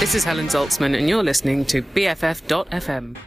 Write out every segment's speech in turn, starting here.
This is Helen Zaltzman, and you're listening to BFF.fm.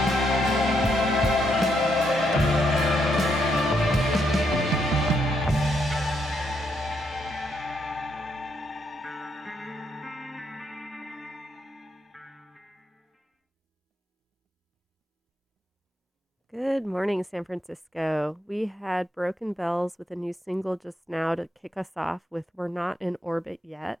morning, San Francisco. We had Broken Bells with a new single just now to kick us off with We're Not in Orbit Yet.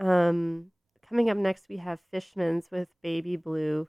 Um, coming up next, we have Fishmans with Baby Blue.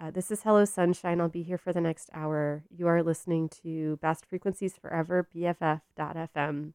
Uh, this is Hello Sunshine. I'll be here for the next hour. You are listening to Best Frequencies Forever, BFF.FM.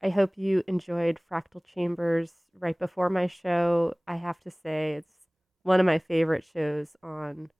I hope you enjoyed Fractal Chambers right before my show. I have to say, it's one of my favorite shows on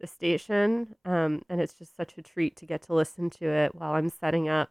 the station, um, and it's just such a treat to get to listen to it while I'm setting up.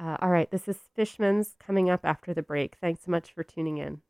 Uh, all right, this is Fishmans coming up after the break. Thanks so much for tuning in.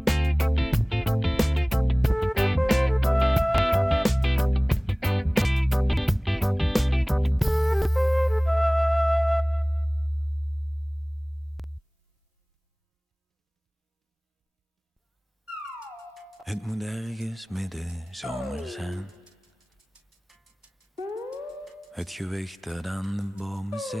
Het gewicht dat aan de bomen zit.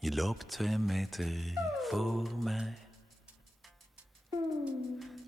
Je loopt twee meter voor mij.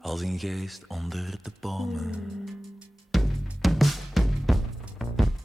Als een geest onder de bomen.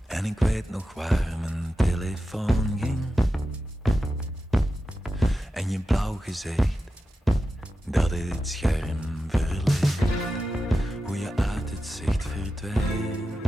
En ik weet nog waar mijn telefoon ging. En je blauw gezicht dat het scherm verlicht. Hoe je uit het zicht verdwijnt.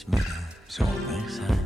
Ergens midden zomer zijn.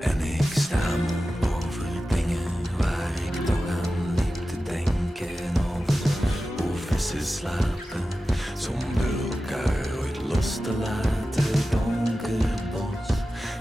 En ik sta moe over dingen waar ik toch aan liep te denken. Over hoe vissen slapen, zonder elkaar ooit los te laten. Donker bos,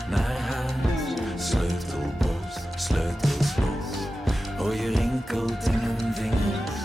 naar huis, sleutelbos, sleutels los. Oh, je rinkelt in mijn vingers,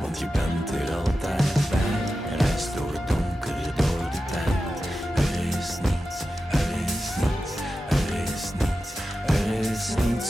want je bent er altijd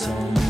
niets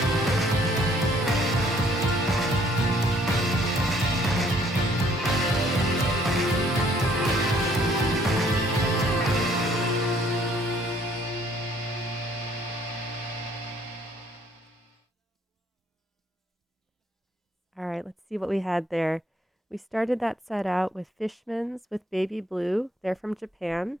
see what we had there. We started that set out with Fishmans with Baby Blue. They're from Japan.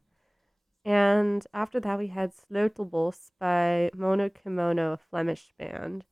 And after that, we had Sleutelbos by monokimono, a Flemish band.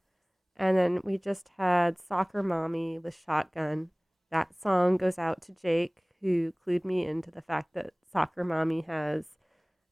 And then we just had Soccer Mommy with Shotgun. That song goes out to Jake, who clued me into the fact that Soccer Mommy has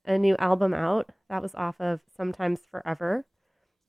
a new album out. That was off of Sometimes Forever.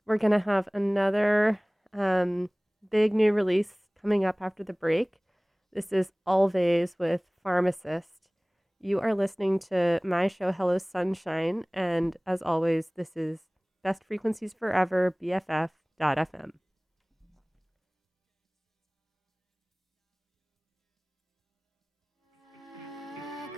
We're going to have another um, big new release coming up after the break. This is Alvvays with Pharmacist. You are listening to my show, Hello Sunshine. And as always, this is Best Frequencies Forever, BFF.FM.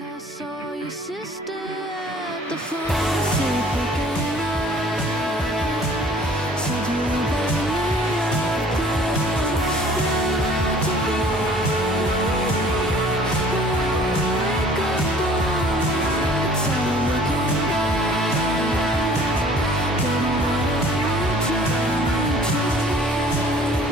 I saw your sister at the pharmacy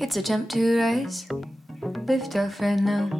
It's a jump to rise. Lift off right now.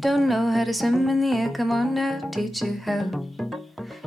Don't know how to swim in the air. Come on now, teach you how.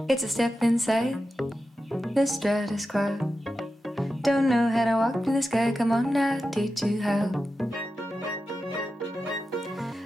It's a step inside the stratus cloud. Don't know how to walk through the sky. Come on now, teach you how.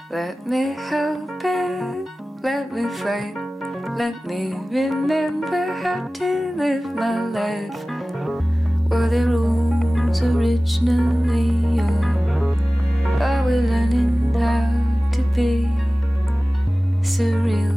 Let me help it. Let me fight. Let me remember how to live my life. Were the originally? Or are we learning how to be surreal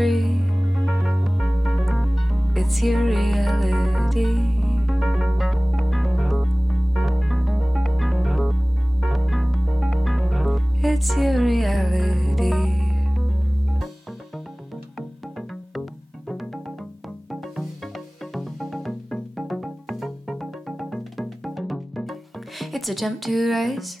It's a jump to rise.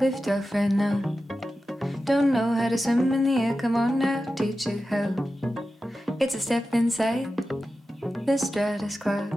Lift off right now. Don't know how to swim in the air. Come on now, teach you how. It's a step inside the stratus cloud.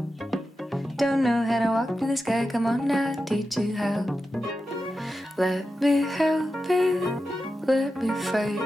Don't know how to walk through the sky. Come on now, teach you how. Let me help it. Let me fight.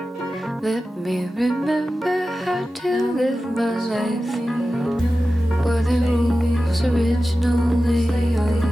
Let me remember how to live my life. Were the rules originally?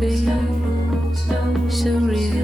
Be. Surreal but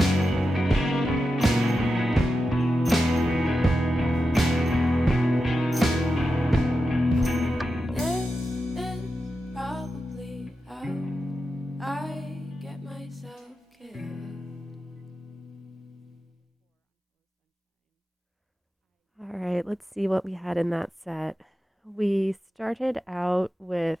see what we had in that set. We started out with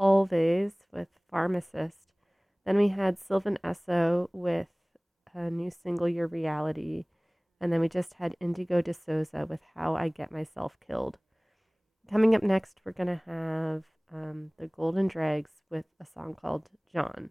Alvvays with Pharmacist. Then we had Sylvan Esso with a new single, Your Reality. And then we just had Indigo De Souza with How I Get Myself Killed. Coming up next, we're going to have um, the Golden Dregs with a song called John.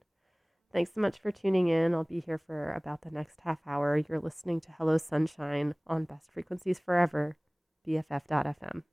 Thanks so much for tuning in. I'll be here for about the next half hour. You're listening to Hello Sunshine on Best Frequencies Forever. BFF.fm.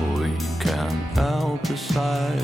We out beside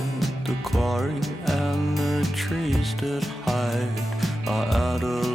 the quarry and the trees that hide our out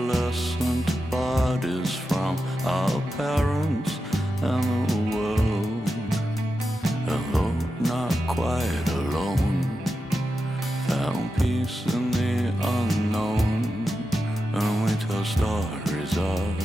stories of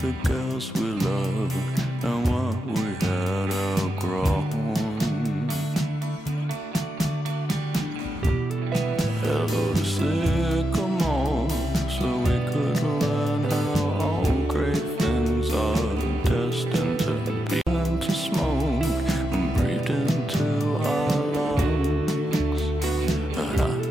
the girls we loved and what we had. Of.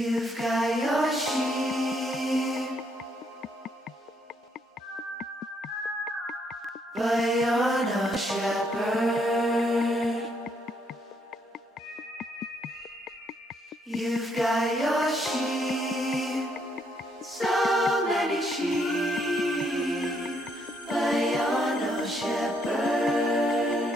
You've got your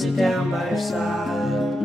sit down by your side.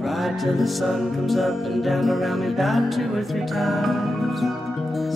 Ride till the sun comes up and down around me about two or three times.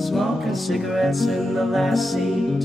Smoking cigarettes in the last seat.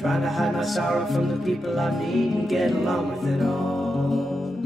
Trying to hide my sorrow from the people I meet and get along with it all.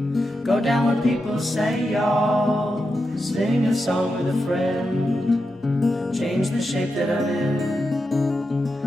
Go down where people say y'all. Sing a song with a friend. Change the shape that I'm in.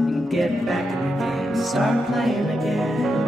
And get back in the game. Start playing again.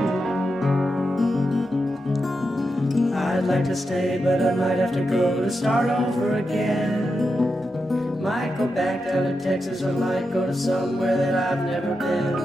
Like to stay, but I might have to go to start over again. Might go back down to Texas or might go to somewhere that I've never been.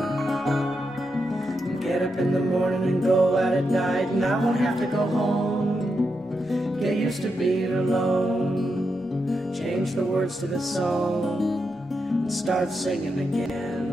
And get up in the morning and go out at night, and I won't have to go home. Get used to being alone. Change the words to the song and start singing again.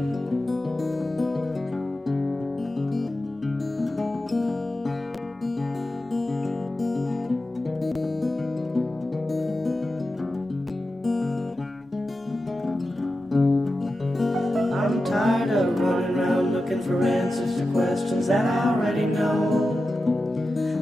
For answers to questions that I already know.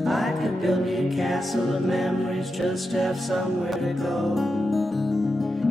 I could build me a castle of memories just to have somewhere to go.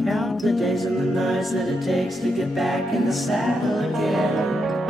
Count the days and the nights that it takes to get back in the saddle again.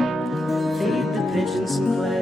Feed the pigeons some clay,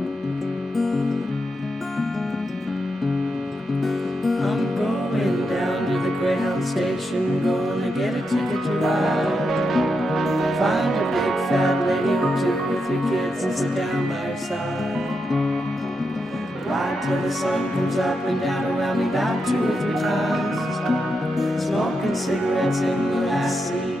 sun comes up and down around me about two or three times. Smoking cigarettes in the last seat.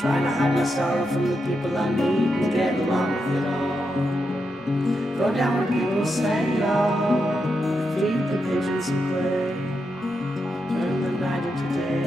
Trying to hide my sorrow from the people I meet and get along with it all. Go down where people say y'all. Feed the pigeons and clay. Turn the night into day.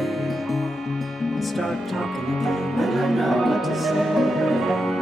And start talking again when I know what to say.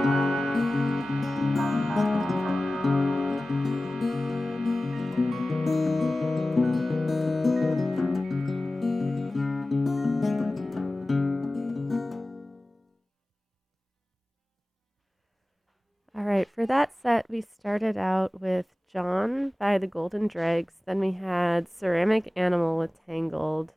Started out with John by the Golden Dregs. Then we had Ceramic Animal with Tangled.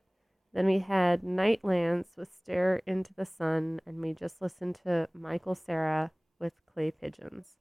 Then we had Nightlands with Stare into the Sun. And we just listened to Michael Cera with Clay Pigeons.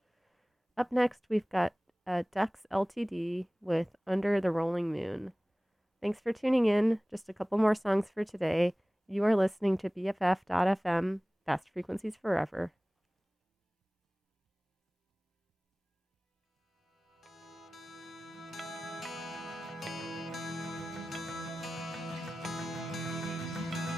Up next, we've got uh, Ducks LTD with Under the Rolling Moon. Thanks for tuning in. Just a couple more songs for today. You are listening to BFF.FM, Fast Frequencies Forever.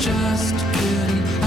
just couldn't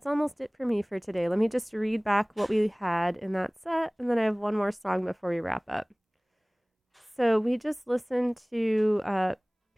that's almost it for me for today. Let me just read back what we had in that set, and then I have one more song before we wrap up. So we just listened to uh,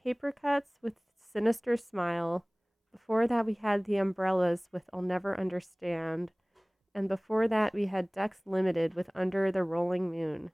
Papercuts with Sinister Smile. Before that, we had The Umbrellas with I'll Never Understand. And before that, we had Ducks Limited with Under the Rolling Moon.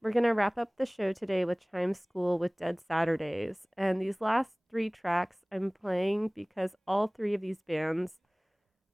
We're going to wrap up the show today with Chime School with Dead Saturdays. And these last three tracks I'm playing because all three of these bands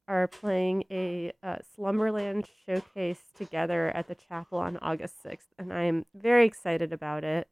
are playing a uh, Slumberland showcase together at the chapel on August 6th. And I'm very excited about it.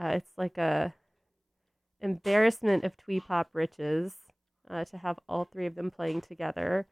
Uh, it's like a embarrassment of twee pop riches uh, to have all three of them playing together.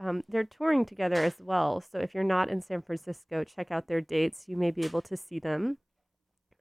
Um, they're touring together as well. So if you're not in San Francisco, check out their dates. You may be able to see them.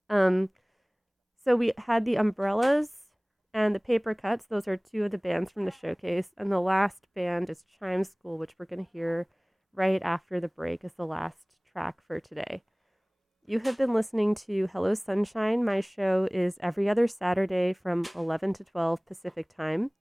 Um, so we had the Umbrellas and the Papercuts. Those are two of the bands from the showcase. And the last band is Chime School, which we're going to hear right after the break is the last track for today. You have been listening to Hello Sunshine. My show is every other Saturday from 11 to 12 Pacific time.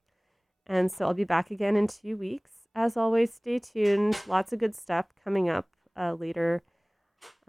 And so I'll be back again in two weeks. As always, stay tuned. Lots of good stuff coming up uh, later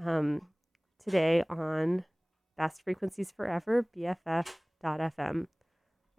um, today on Best Frequencies Forever, BFF.FM.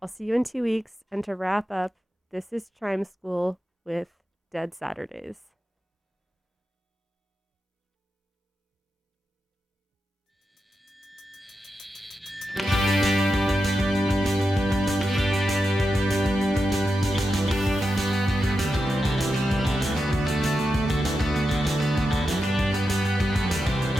I'll see you in two weeks. And to wrap up, this is Chime School with Dead Saturdays.